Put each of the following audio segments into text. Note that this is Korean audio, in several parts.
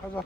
가자.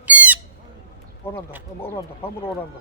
오란다. 엄마 오란다. 밤으로 오란다.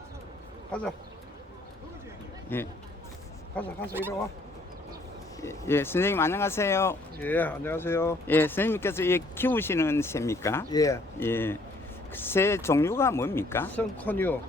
가자. 예. 가자. 가자. 이리 와. 예, 선생님 안녕하세요. 예, 안녕하세요. 예, 선생님께서 이 키우시는 새입니까? 예, 예. 새 종류가 뭡니까? 선코뉴.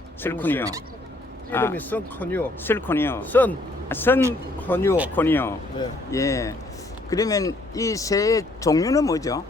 이름이 아. 선코뉴. 슬코니요. 선 아, 선코니요. 코뉴. 예. 예. 그러면 이 새의 종류는 뭐죠?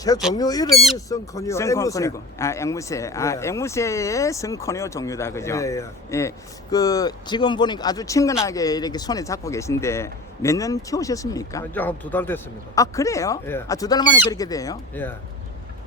새 종류 이름이 선코뉴. 선코니고. 아, 앵무새. 아, 예. 앵무새의 선코니오 종류다. 그죠? 예, 예. 예. 그 지금 보니까 아주 친근하게 이렇게 손에 잡고 계신데 몇 년 키우셨습니까? 이제 한 두 달 됐습니다. 아, 그래요? 예. 아, 두 달 만에 그렇게 돼요? 예,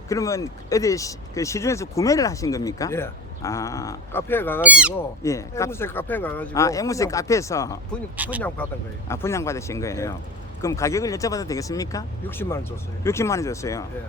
그러면 어디 시, 그 시중에서 구매를 하신 겁니까? 예. 아, 카페에 가가지고 예. 카- 앵무새 카페에 가가지고 아, 앵무새 분양- 카페에서 분, 분양 받은 거예요. 아, 분양 받으신 거예요. 그럼 가격을 여쭤봐도 되겠습니까? 60만 원 줬어요. 60만 원 줬어요. 예.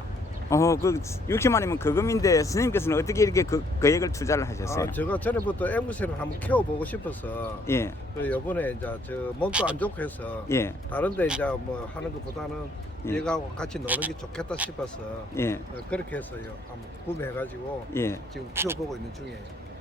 어, 그 60만 원이면 거금인데 선생님께서는 어떻게 이렇게 그 금액을 투자를 하셨어요? 아, 제가 전에부터 앵무새를 한번 키워보고 싶어서 예, 그 요번에 이제 저 몸도 안 좋고 해서 예, 다른데 이제 뭐 하는 것보다는 예. 얘하고 같이 노는 게 좋겠다 싶어서 예, 어, 그렇게 해서 요 한번 구매해가지고 예. 지금 키워보고 있는 중이에요.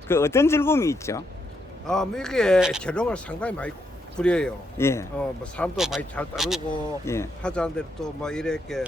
그 어떤 즐거움이 있죠? 아, 뭐 이게 재롱을 상당히 많이 부려요. 예, 어, 뭐 사람도 많이 잘 따르고 예, 하자는 대로 또뭐 이렇게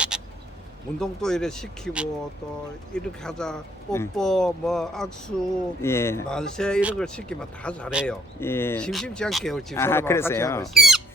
운동도 이래 시키고 또 이렇게 하자 뽀뽀 뭐 악수 예, 만세 이런 걸 시키면 다 잘해요. 예. 심심치 않게 우리 아하, 집사람하고 같이 그랬어요. 하고 있어요.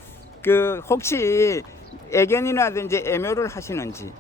그 혹시 애견이라든지 애묘를 하시는지,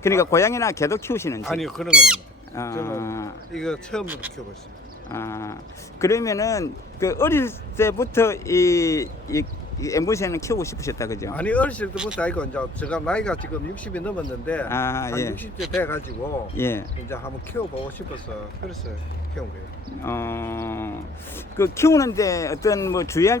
그러니까 고양이나 개도 키우시는지. 아니요 그런 거는 아, 저는 이거 처음으로 키우고 있어요. 아, 그러면은 그 어릴 때부터 이, 이, 이 엠보시는 키우고 싶으셨다 그죠? 아니 어렸을 때부터 아이고 이제 제가 나이가 지금 60이 넘었는데 아, 한 예. 60대 돼 가지고 예. 이제 한번 키워보고 싶어서 그래서 키운 거예요. 어, 그 키우는데 어떤 뭐 주의할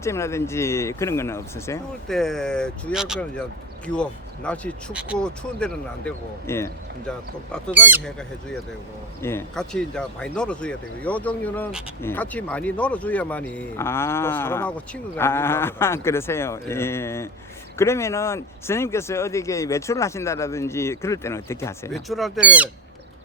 점이라든지 그런 건 없으세요? 키울 때 주의할 거는 이제 기온, 날씨 춥고 추운 데는 안 되고 예, 이제 또 따뜻하게 해가 해줘야 되고 예. 같이 이제 많이 놀아줘야 되고 요 종류는 예. 같이 많이 놀아줘야만이 아. 또 사람하고 친구가 아, 된다더라고요. 그러세요. 예. 예. 그러면은 선생님께서 어디게 외출을 하신다라든지 그럴 때는 어떻게 하세요? 외출할 때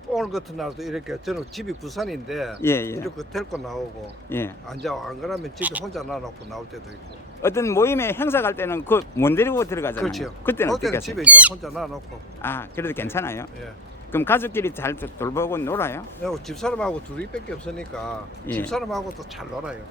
오늘 같은 날도 이렇게 저는 집이 부산인데 예, 예. 이렇게 데리고 나오고 예. 앉아 안 그러면 집에 혼자 놔놓고 나올 때도 있고 어떤 모임에 행사 갈 때는 그 못 데리고 들어가잖아요. 그렇죠. 그때는 어떻게 그때는 하세요? 집에 이제 혼자 놔놓고 아, 그래도 괜찮아요. 예. 그럼 가족끼리 잘 돌보고 놀아요? 그리고 집사람하고 둘이밖에 없으니까 예. 집사람하고 또잘 놀아요.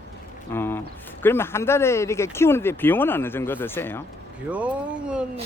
어. 그러면 한 달에 이렇게 키우는데 비용은 어느 정도 드세요? 비용은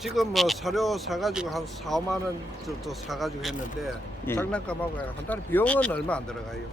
지금 뭐 사료 사가지고 한 4, 5만 원 정도 사가지고 했는데 예. 장난감하고 한 달에 비용은 얼마 안 들어가요.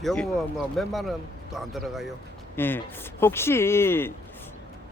비용은 뭐 몇만 원도 안 들어가요. 예. 혹시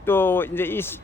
또 이제 이 시-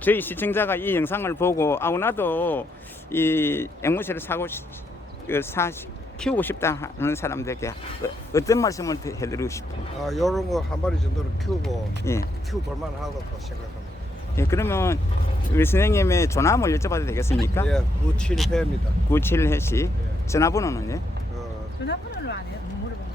저희 시청자가 이 영상을 보고 아우 나도 이 앵무새를 사고 싶- 그 사 키우고 싶다 하는 사람들에게 어- 어떤 말씀을 드- 해드리고 싶어요? 아, 요런 거 한 마리 정도는 키우고 예. 키워볼 만하다고 생각합니다. 예, 그러면 우리 선생님의 전화번호 여쭤봐도 되겠습니까? 예, 97회입니다. 97해시 예. 전화번호는요? 어, 전화번호를 안 해요?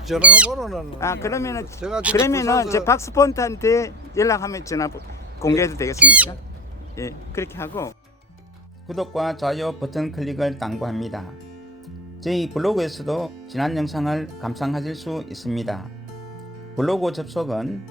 전화번호는 아 그러면은 제가 지금 그러면은 부산서- 제 박스폰트한테 연락하면 전화 공개해도 되겠습니까? 예 그렇게 하고 구독과 좋아요 버튼 클릭을 당부합니다. 저희 블로그에서도 지난 영상을 감상하실 수 있습니다. 블로그 접속은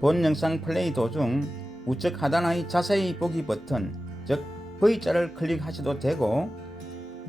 본 영상 플레이 도중 우측 하단의 자세히 보기 버튼 즉 V자를 클릭하셔도 되고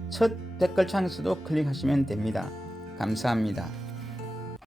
첫 댓글 창에서도 클릭하시면 됩니다. 감사합니다.